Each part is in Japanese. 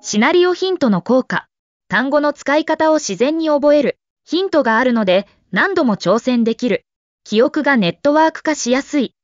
シナリオヒントの効果。単語の使い方を自然に覚える。ヒントがあるので何度も挑戦できる。記憶がネットワーク化しやすい。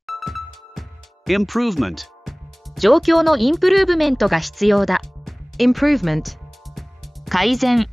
improvement, 状況のインプルーブメントが必要だ。improvement, 改善。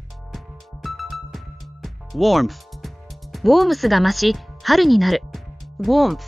warmth, ウォームスが増し、春になる。warmth,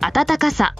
暖かさ。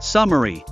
summary,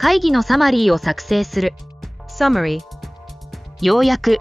会議のサマリーを作成する。summary, 要約。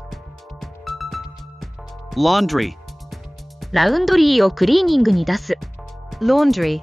laundry, ラウンドリーをクリーニングに出す。laundry,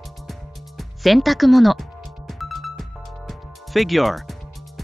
洗濯物。figure,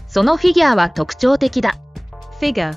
そのフィギュアは特徴的だ。figure,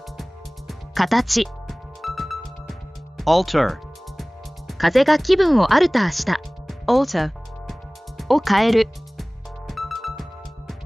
形。alter, 風が気分を alter した。alter, を変える。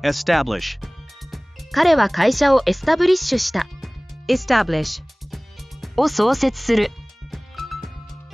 Establish, 彼は会社を establish した。establish, を創設する。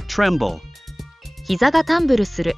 tremble, 膝が tremble する。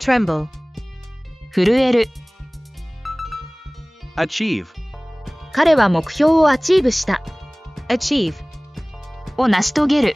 tremble, 震える。achieve, 彼は目標を achieve した。achieve, を成し遂げる。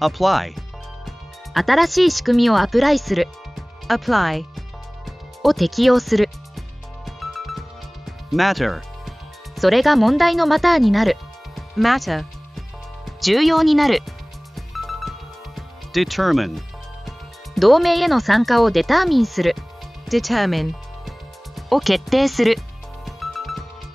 apply, 新しい仕組みをアプライする。apply, を適用する。matter, それが問題のマターになる。matter, 重要になる。determine, 同盟への参加をデターミンする。determine, を決定する。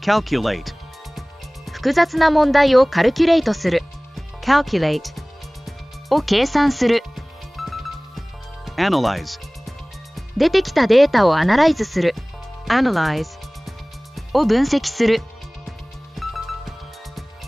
calculate, 複雑な問題をカルキュレートする。calculate, を計算する。analyze, 出てきたデータをアナライズする。analyze, を分析する。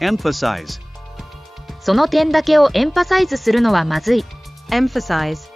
emphasize, その点だけをエンパサイズするのはまずい。emphasize,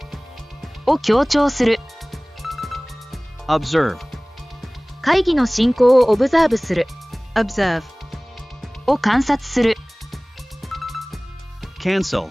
を強調する。observe, 会議の進行をオブザーブする。observe, を観察する。cancel,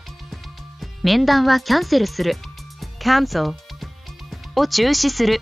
面談はキャンセルする。cancel, を中止する。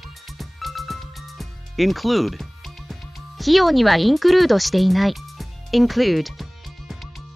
include, 費用にはインクルードしていない。include,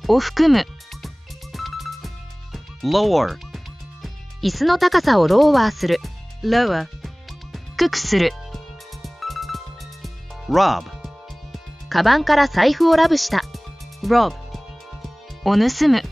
を含む。lower, 椅子の高さをローワーする。lower, 低くする。rob, カバンから財布をラブした。rob, を盗む。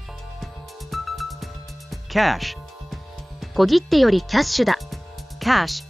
cash, 小切手よりキャッシュだ。Cash,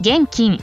現金。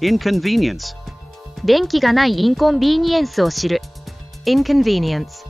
inconvenience, 電気がないインコンビーニエンスを知る。inconvenience,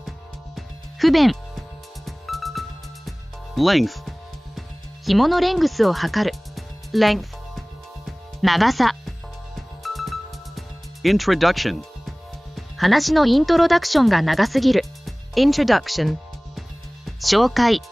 不便。length, 紐のレングスを測る。length, 長さ。introduction, 話のイントロダクションが長すぎる。introduction, 紹介。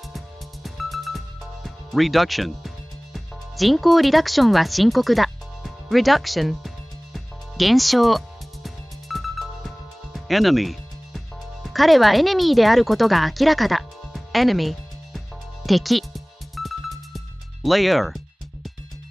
reduction, 人口リダクションは深刻だ。reduction, 減少。enemy, 彼はエネミーであることが明らかだ。enemy, 敵。layer,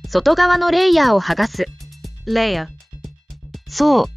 外側のレイヤーを剥がす。layer, そ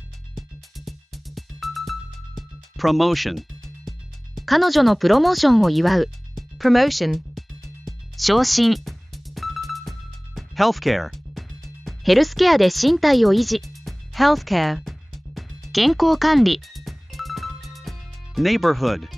う。promotion, 彼女のプロモーションを祝う。promotion, 昇進。Healthcare, ヘルスケアで身体を維持。healthcare, 健康管理。neighborhood,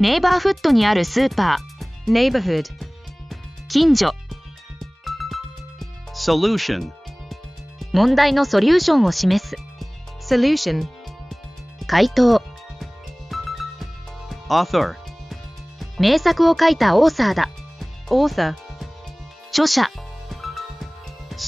ネイバーフットにあるスーパ neighborhood, ー。近所。solution, 問題のソリューションを示す。solution, 回答。author, 名作を書いたオーサーだ。author, 著者。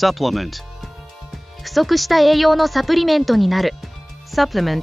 Supplement, 不足した栄養のサプリメントになる。supplement,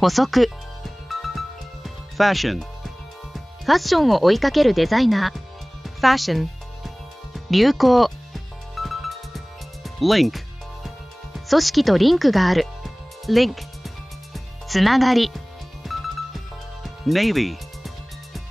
補足。fashion, ファッションを追いかけるデザイナー。fashion, 流行。link, 組織とリンクがある。link, つながり。navy,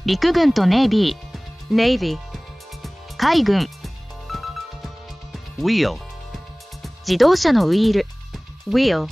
陸軍とネイビー。navy, 海軍。Wheel. 自動車のウィール、wheel,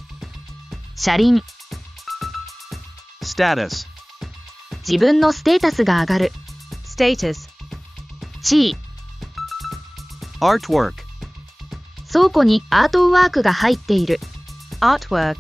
車輪、Status. 自分のステータスが上がる、status, 地位、Artwork. 倉庫にアートワークが入っている、artwork,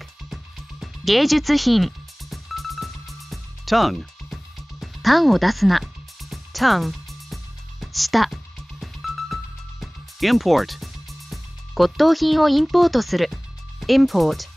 芸術品、Tongue. 端を出すな、tongue, 舌、Import. 骨董品をインポートする、import,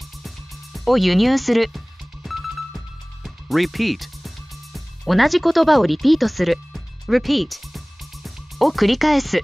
を輸入する、Repeat. 同じ言葉をリピートする、repeat, を繰り返す、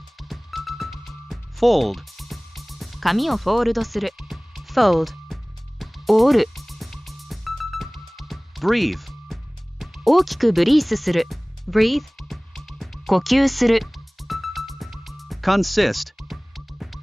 Fold. 紙をフォールドする、fold, を折る、Breathe. 大きくブリースする、breathe, 呼吸する、Consist.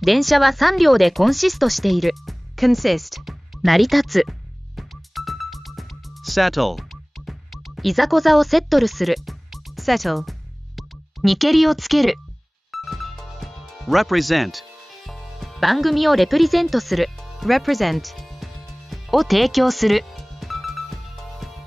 電車は3両でコンシストしている、consist, 成り立つ、Settle. いざこざをセットルする、settle, にけりをつける、Represent. 番組をレプリゼントする、represent, を提供する、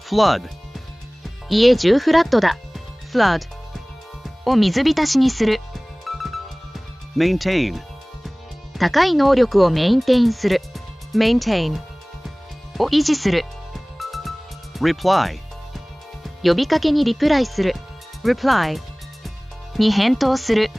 Flood. 家中フラットだ、flood, を水浸しにする、Maintain. 高い能力をメインテインする、maintain, を維持する、Reply. 呼びかけにリプライする、reply, に返答する。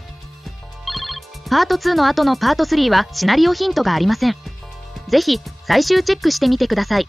パート2の後のパート3はシナリオヒントがありません。ぜひ最終チェックしてみてください。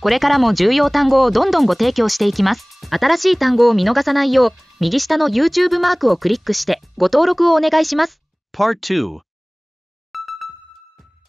これからも重要単語をどんどんご提供していきます。新しい単語を見逃さないよう、右下の YouTube マークをクリックしてご登録をお願いします。Part 2.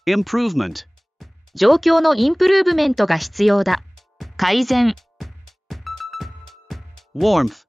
Improvement. 状況のインプルーブメントが必要だ。改善、Warmth.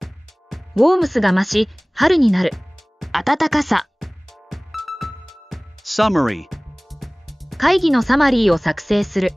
ウォームスが増し、春になる。暖かさ、Summary. 会議のサマリーを作成する。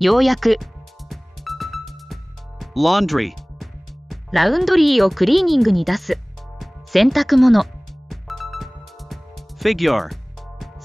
要約、Laundry. ラウンドリーをクリーニングに出す。洗濯物、Figure.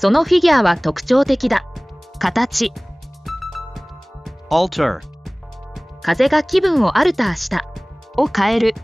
そのフィギュアは特徴的だ。形、Alter. 風が気分をアルターした。を変える。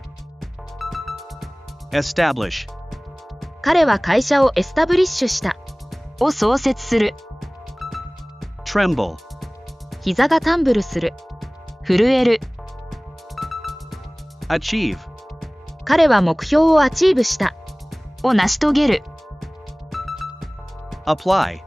Establish. 彼は会社をエスタブリッシュした。を創設する。Tremble. 膝がタンブルする。震える。Achieve. 彼は目標を achieve した。を成し遂げる。Apply.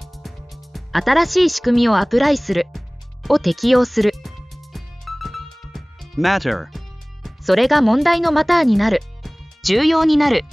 新しい仕組みを apply する。を適用する。Matter. それが問題の matter になる。重要になる。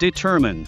Determine.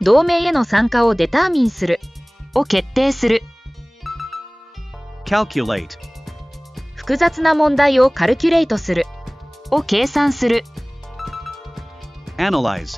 同盟への参加を determine する。を決定する。Calculate. 複雑な問題をカルキュレートする。を計算する。Analyze.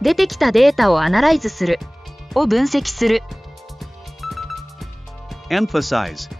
出てきたデータをアナライズする。を分析する。Emphasize.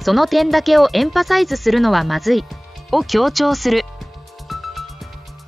その点だけをエンパサイズするのはまずい。を強調する。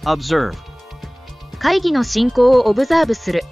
Observe. 会議の進行をオブザーブする。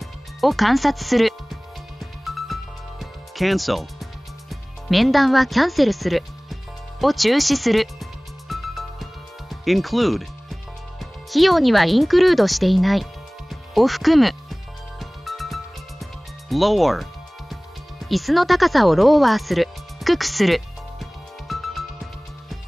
を観察する。Cancel. 面談はキャンセルする。を中止する。Include. 費用にはインクルードしていない。を含む。Lower. 椅子の高さをローワーする。低くする。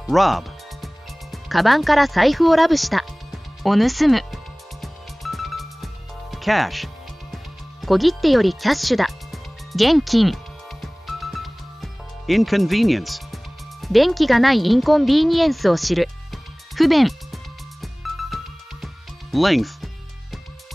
Rob. カバンから財布をラブした。を盗む。Cash. 小切手よりキャッシュだ。現金。Inconvenience. 電気がないインコンビーニエンスを知る。不便。Length.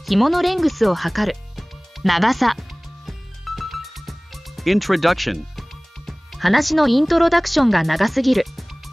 紐のレングスを測る。長さ。Introduction. 話のイントロダクションが長すぎる。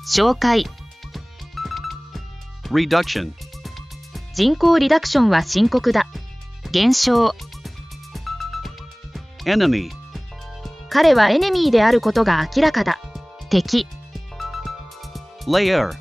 紹介。Reduction. 人口リダクションは深刻だ。減少。Enemy. 彼はエネミーであることが明らかだ。敵。Layer.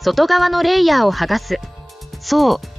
外側のレイヤーを剥がす。そう。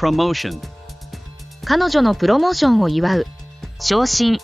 Promotion. 彼女のプロモーションを祝う昇進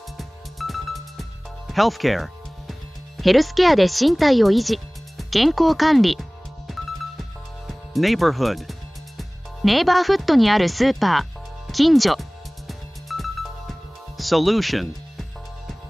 Healthcare. ヘルスケアで身体を維持健康管理 Neighborhood. ネイバーフットにあるスーパー近所 Solution.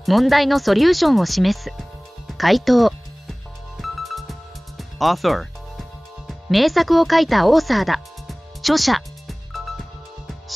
問題のソリューションを示す回答 Author. 名作を書いたオーサーだ著者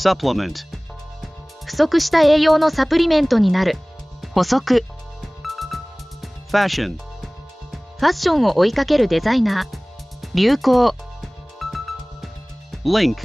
Supplement. 不足した栄養のサプリメントになる補足 Fashion. ファッションを追いかけるデザイナー流行 Link.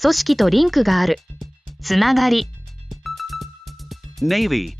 組織とリンクがあるつながり Navy.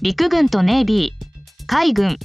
陸軍とネイビー海軍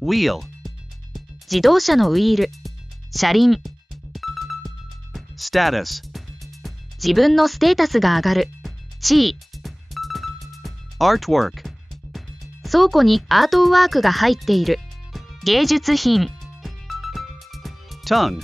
Wheel. 自動車のウィール車輪 Status. 自分のステータスが上がる地位 Artwork. 倉庫にアートワークが入っている芸術品 Tongue.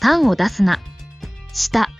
単を出すな下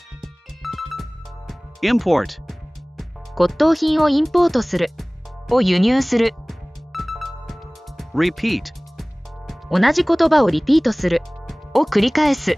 Import. 骨董品をインポートするを輸入する Repeat. 同じ言葉をリピートするを繰り返す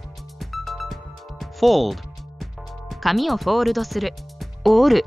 Fold. 紙をフォールドするを折る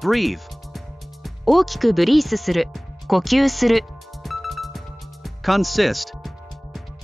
Breathe. 大きくブリースする呼吸する Consist.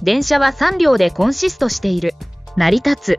電車は3両でコンシストしている成り立つ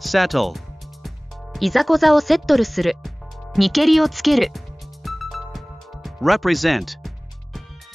Settle. いざこざをセットルするにけりをつける Represent.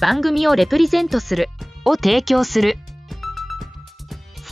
番組をレプリゼントするを提供する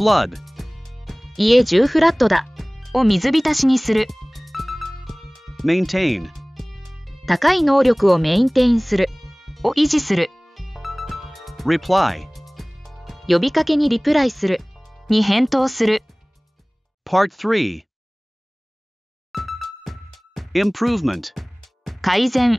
Flood. 家10フラットだを水浸しにする Maintain. 高い能力をメインテインするを維持する Reply. 呼びかけにリプライするに返答する Part 3. Improvement. 改善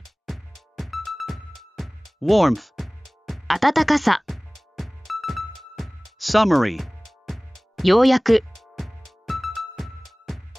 Warmth. 暖かさ Summary. 要約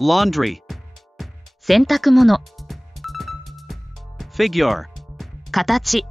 Laundry. 洗濯物 Figure. 形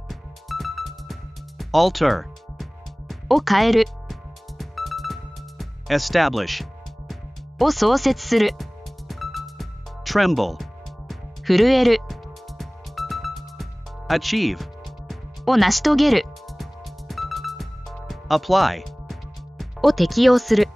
Alter. を変える Establish. を創設する Tremble. 震える Achieve. を成し遂げる Apply. を適用する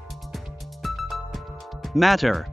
Matter.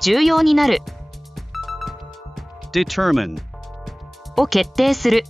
重要になる Determine. を決定する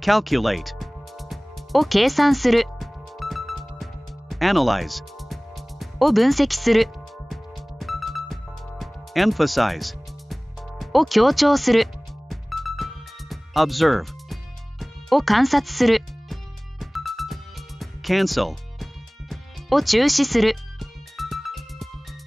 Calculate. を計算する Analyze. を分析する Emphasize. を強調する Observe. を観察する Cancel. を中止する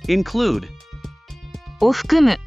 Include. を含む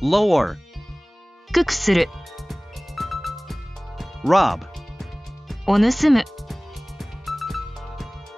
Lower. 低くする Rob. を盗む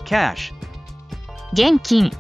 Cash. 現金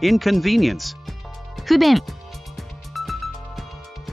Inconvenience. 不便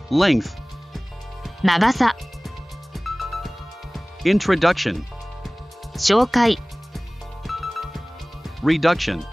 Length. 長さ Introduction. 紹介 Reduction.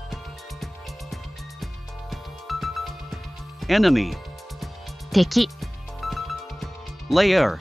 Enemy. 敵 Layer.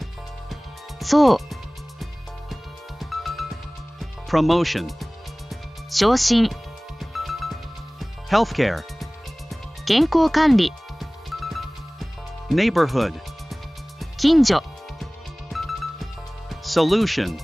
そう Promotion. 昇進 Healthcare. 健康管理 Neighborhood. 近所 Solution.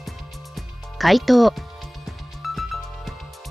回答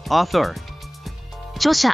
Author. 著者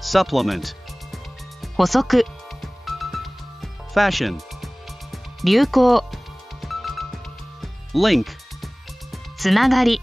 Supplement. 補足 Fashion. 流行 Link. つながり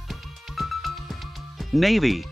Navy.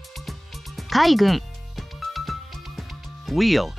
海軍 Wheel.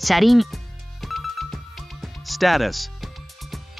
車輪 Status.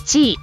地位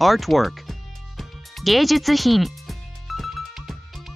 Artwork. 芸術品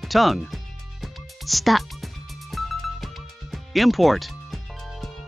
tongue, import,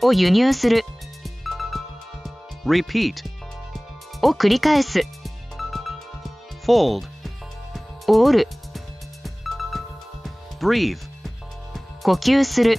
を輸入する repeat, を繰り返す fold, を折る breathe, 呼吸する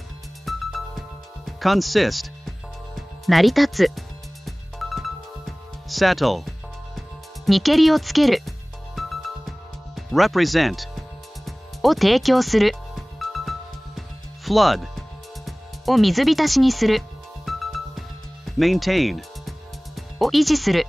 consist, 成り立つ settle, にけりをつける represent, を提供する flood, を水浸しにする。Maintain, を維持する。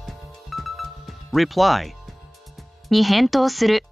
Reply, に返答する